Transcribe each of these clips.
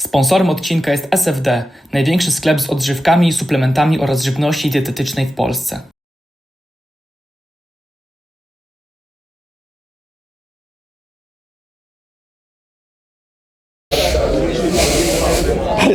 Sponsorem odcinka jest SFD, największy sklep z odżywkami, suplementami oraz żywności dietetycznej w Polsce.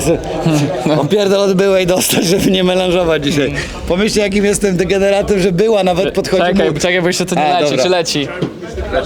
On pierdol od byłej dostać, żeby nie melanżować dzisiaj. Pomyślcie jakim jestem degeneratem, że była nawet podchodzi Czekaj, mu. czekaj, bo jeszcze to nie A, leci. dobra. Czy leci?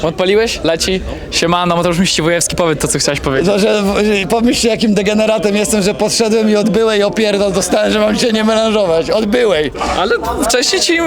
Odpaliłeś? Leci? Siemano, Mateusz Miściwojewski, powiedz to, co chciałeś powiedzieć. No, że, że pomyślcie jakim degeneratem jestem, że podszedłem i od byłej opierdol dostałem, że mam dzisiaj nie melanżować. Od byłej. Ale wcześniej ci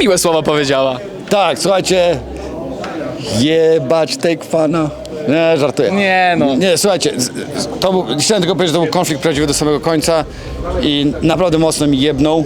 miłe słowa powiedziała. Tak, słuchajcie. Jebać take fana. Nie, żartuję. Nie no. Nie, słuchajcie, z- z- to był, chciałem tylko powiedzieć, że to był konflikt prawdziwy do samego końca i naprawdę mocno mi jebnął,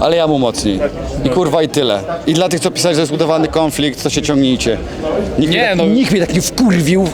ale ja mu mocniej. I kurwa i tyle. I dla tych, co pisali, że jest udawany konflikt, to się ciągnijcie. Nikt, Nie, mnie, tak, no. nikt mnie tak nie wkurwił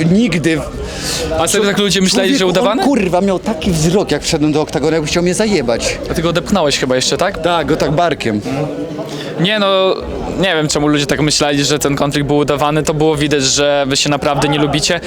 y, nigdy. A serio tak ludzie myśleli, że Człowieku, udawane? On, kurwa, miał taki wzrok, jak wszedłem do oktagonu, jakby chciał mnie zajebać. A ty go odepchnąłeś chyba jeszcze, tak? Tak, go tak barkiem. Nie no, nie wiem czemu ludzie tak myśleli, że ten konflikt był udawany, to było widać, że wy się naprawdę nie lubicie.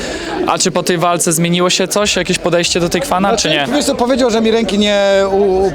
A czy po tej walce zmieniło się coś, jakieś podejście do tej kwana, czy nie? Wiesz co, powiedział, że mi ręki nie, u, u,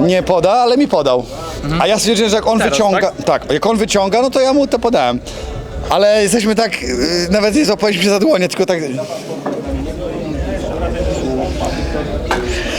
nie poda, ale mi podał. A ja stwierdziłem, że jak on Mhm. Teraz, wyciąga, tak? jak on wyciąga, no to ja mu to podałem. Ale jesteśmy tak, y, nawet nie złapaliśmy się za dłonie, tylko tak...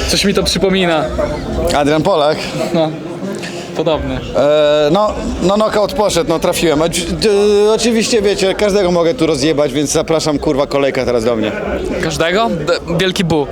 Coś mi to przypomina. Adrian Polak. No, podobny. E, no, no knockout poszedł, no trafiłem. A, d- oczywiście wiecie, każdego mogę tu rozjebać, więc zapraszam kurwa kolejka teraz do mnie. Każdego? D- wielki bu.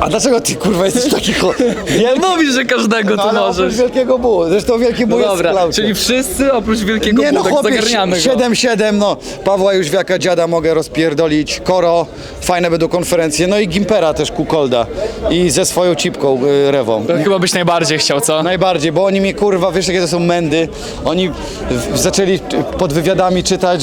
A dlaczego ty kurwa jesteś taki cho... wielki? Mówisz, że każdego No, to ale możesz. oprócz wielkiego bu, zresztą wielki bu No jest w dobra, klaucie. czyli wszyscy oprócz wielkiego Nie no bu, tak chłopie, zagarnianego. 7-7, no Pawła Jóźwiaka, dziada mogę rozpierdolić, Koro, fajne będą konferencje, no i Gimpera też Kukolda i ze swoją cipką y, Rewą. To chyba byś najbardziej chciał, co? Najbardziej, bo oni mnie kurwa, wiesz jakie to są mędy, oni w, zaczęli pod wywiadami czytać,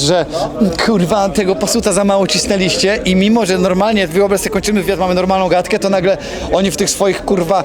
że kurwa tego pasuta za mało cisnęliście i mimo, że normalnie wyobraź sobie kończymy wywiad, mamy normalną gadkę, to nagle oni w tych swoich kurwa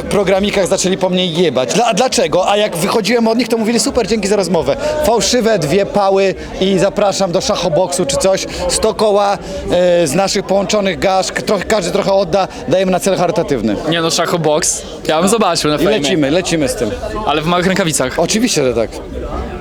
y, programikach zaczęli po mnie jebać. Dla, a dlaczego? A jak wychodziłem od nich, to mówili super, dzięki za rozmowę. Fałszywe dwie pały i zapraszam do szachoboksu czy coś. 100 koła y, z naszych połączonych gasz, trochę, każdy trochę odda, dajemy na cel charytatywny. Nie no, szacho box. Ja bym zobaczył na I fejmie. lecimy, lecimy z tym. Ale w małych rękawicach. Oczywiście, że tak.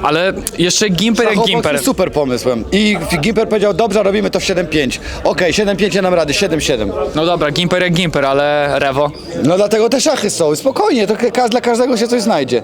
Ale jeszcze Gimper jak Szachobokс Gimper. jest super pomysłem. I Gimper powiedział, dobrze, robimy to w 7-5. Okej, 7-5 ja nam rady, 7-7. No dobra, Gimper jak Gimper, ale Rewo. No dlatego te szachy są. Spokojnie, to ka- dla każdego się coś znajdzie.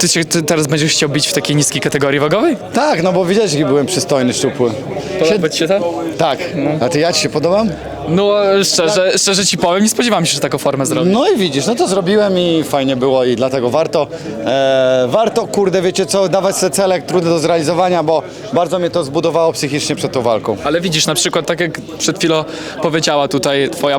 Ty, się, ty teraz będziesz chciał bić w takiej niskiej kategorii wagowej? Tak, no bo widziałeś, jaki byłem przystojny, szczupły. Podoba ci się to? Tak. A ty ja ci się podobam? No szczerze, szczerze ci powiem, nie spodziewałem się, że taką formę zrobisz. No i widzisz, no to zrobiłem i fajnie było i dlatego warto, e, warto, kurde, wiecie co, dawać sobie cele trudne do zrealizowania, bo bardzo mnie to zbudowało psychicznie przed tą walką. Ale widzisz, na przykład tak jak przed chwilą powiedziała tutaj twoja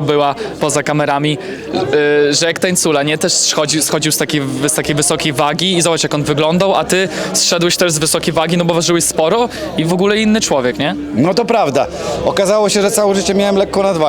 była poza kamerami, yy, że jak tańcula, nie? Też schodził, schodził z, takiej, z takiej wysokiej wagi i zobacz jak on wyglądał, a ty zszedłeś też z wysokiej wagi, no bo ważyłeś sporo i w ogóle inny człowiek, nie? No to prawda. Okazało się, że całe życie miałem lekką nadwagę.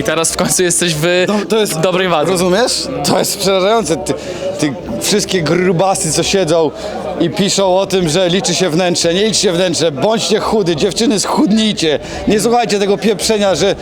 I teraz w końcu jesteś w, to jest- w dobrej wadze. Rozumiesz? To jest przerażające. Ty, ty wszystkie grubasy, co siedzą i piszą o tym, że liczy się wnętrze. Nie liczy się wnętrze. Bądźcie chudy. Dziewczyny, schudnijcie. Nie słuchajcie tego pieprzenia, że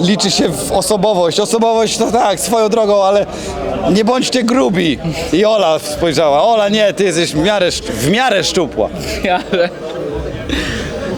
liczy się w osobowość. Osobowość to tak, swoją drogą, ale nie bądźcie grubi. I Ola spojrzała. Ola, nie, ty jesteś w miarę, szcz- w miarę szczupła. Ale...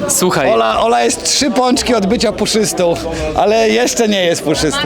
Słuchaj, Ola, Ola jest trzy pączki od bycia puszystą, ale jeszcze nie jest puszysta.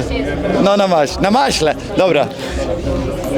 No na maś, na maśle. Dobra.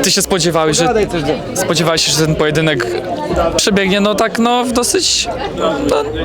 ty się spodziewałeś, że Gadaj coś do- spodziewałeś się, że ten pojedynek przebiegnie no tak no w dosyć no,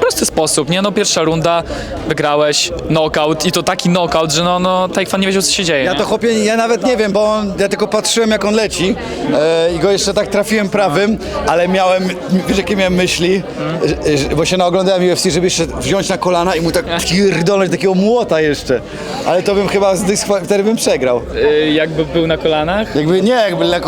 prosty sposób, nie? No pierwsza runda, wygrałeś, knockout i to taki knockout, że no, no Taekwondo nie wiedział co się dzieje, Ja nie? to chłopie, ja nawet nie wiem, bo on, ja tylko patrzyłem jak on leci e, i go jeszcze tak trafiłem prawym, ale miałem, wiesz jakie miałem myśli, że, że, bo się naoglądałem UFC, żeby jeszcze wziąć na kolana i mu tak pierdolnąć takiego młota jeszcze. Ale to bym chyba zdyskwal- wtedy bym przegrał. Y, jakby był na kolanach? Jakby nie, jakby jak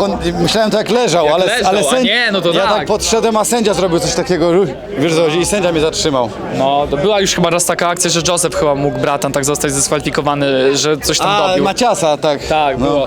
on, myślałem to jak leżał, ale, leżał, ale a nie, no to ja tak. tak podszedłem, a sędzia zrobił coś takiego, wiesz co i sędzia mnie zatrzymał. No, to była już chyba raz taka akcja, że Joseph chyba mógł bratan tak zostać zdyskwalifikowany, że coś tam A, dobił. Maciasa, tak. Tak, No. było.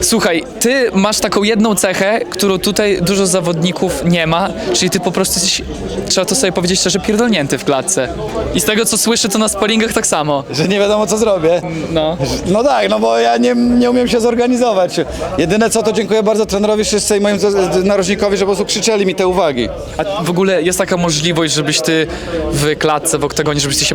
Słuchaj, ty masz taką jedną cechę, którą tutaj dużo zawodników nie ma, czyli ty po prostu jesteś, trzeba to sobie powiedzieć szczerze, pierdolnięty w klatce. I z tego co słyszę, to na sparingach tak samo. Że nie wiadomo co zrobię. No. No tak, no bo ja nie, nie umiem się zorganizować. Jedyne co, to dziękuję bardzo trenerowi Szysce i z- narożnikowi, że po prostu krzyczeli mi te uwagi. A w ogóle jest taka możliwość, żebyś ty w klatce, w oktagonie, żebyś ty się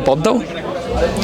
poddał?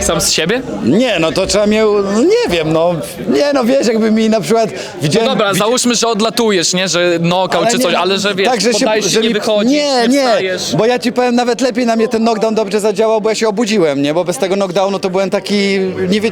Sam z siebie? Nie, no to trzeba mnie, no nie wiem, no, nie no wiesz, jakby mi na przykład No widziałem... dobra, widzi- załóżmy, że odlatujesz, nie? Że knockout czy coś, ale że wiesz, tak, że się, się, że nie mi- wychodzisz, Nie, nie, wstajesz. bo ja ci powiem, nawet lepiej na mnie ten knockdown dobrze zadziałał, bo ja się obudziłem, nie? Bo bez tego knockdownu to byłem taki nie wie,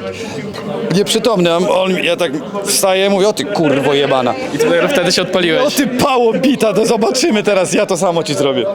nieprzytomny. On, on, ja tak wstaję, mówię, o ty kurwo jebana. I dopiero wtedy się O odpaliłeś. ty pało bita, to zobaczymy teraz, ja to samo ci zrobię.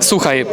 Słuchaj,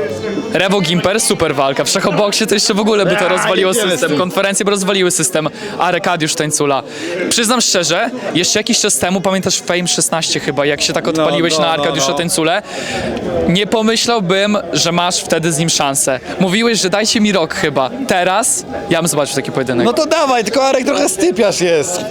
Revo Gimper, super walka. W szachoboksie to jeszcze w ogóle by to rozwaliło system. Konferencje by rozwaliły system. A Rekadiusz Tańcula. Przyznam szczerze, jeszcze jakiś czas temu, pamiętasz Fame 16 chyba, jak się tak odpaliłeś no, na no, Arkadiusza no. Tańculę, nie pomyślałbym, że masz wtedy z nim szansę. Mówiłeś, że dajcie mi rok chyba. Teraz ja bym zobaczył taki pojedynek. No to dawaj, tylko Arek trochę stypiarz jest.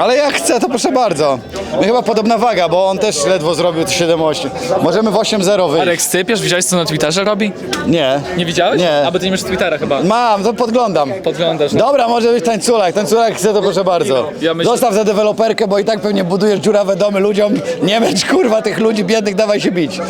Ale jak chcę, to proszę bardzo. My chyba podobna waga, bo on też ledwo zrobił 7-8. Możemy w 8-0 wyjść. Arek Stypiesz, widziałeś co na Twitterze robi? Nie. Nie widziałeś? Nie. A bo ty nie masz Twittera chyba. Mam, to podglądam. Podglądasz. No. Dobra, może być tańculak. Tańculak chce, to proszę bardzo. Ja myślę- Zostaw za deweloperkę, bo i tak pewnie budujesz dziurawe domy ludziom. Nie męcz kurwa tych ludzi biednych, dawaj się bić.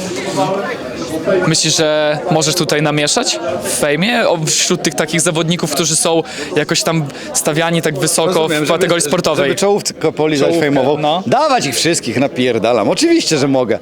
Myślisz, że możesz tutaj namieszać w fejmie o- wśród tych takich zawodników, którzy są jakoś tam stawiani tak wysoko w kategorii sportowej? Żeby czołówkę polizać Czołówkę, fejmową. no. Dawać ich wszystkich, napierdalam. Oczywiście, że mogę.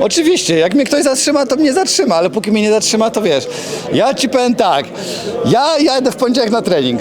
Oczywiście, jak mnie ktoś zatrzyma, to mnie zatrzyma, ale póki mnie nie zatrzyma, to wiesz. Ja ci powiem tak, ja jadę w poniedziałek na trening.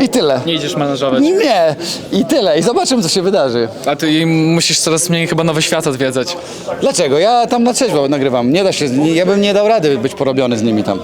I tyle. Nie idziesz menażować. Nie, i tyle. I zobaczymy, co się wydarzy. A ty musisz coraz mniej chyba nowy świat odwiedzać. Dlaczego? Ja tam na trzeźwo nagrywam. Nie da się, nie- ja bym nie dał rady być porobiony z nimi tam.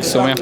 W sumie.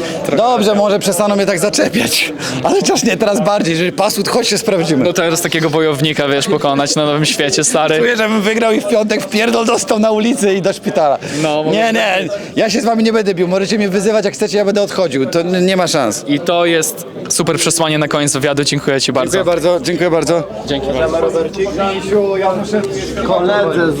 Dobrze, może przestaną mnie tak zaczepiać. Ale czas nie teraz bardziej, że pasut, chodź się sprawdzimy. No teraz takiego wojownika, wiesz, pokonać na nowym świecie, stary. Czuję, żebym wygrał i w piątek w pierdol dostał na ulicy i do szpitala. No, nie, nie, ja się z wami nie będę bił. Możecie mnie wyzywać jak chcecie, ja będę odchodził. To n- nie ma szans. I to jest super przesłanie na koniec wywiadu. Dziękuję ci bardzo. Dziękuję bardzo, dziękuję bardzo. Dzięki bardzo. ja muszę... koledze z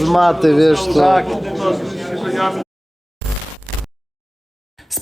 maty, wiesz co.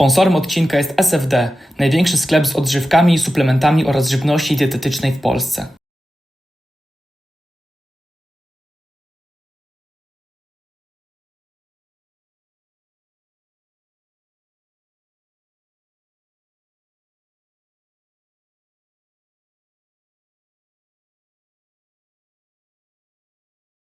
Sponsorem odcinka jest SFD, największy sklep z odżywkami, suplementami oraz żywności dietetycznej w Polsce.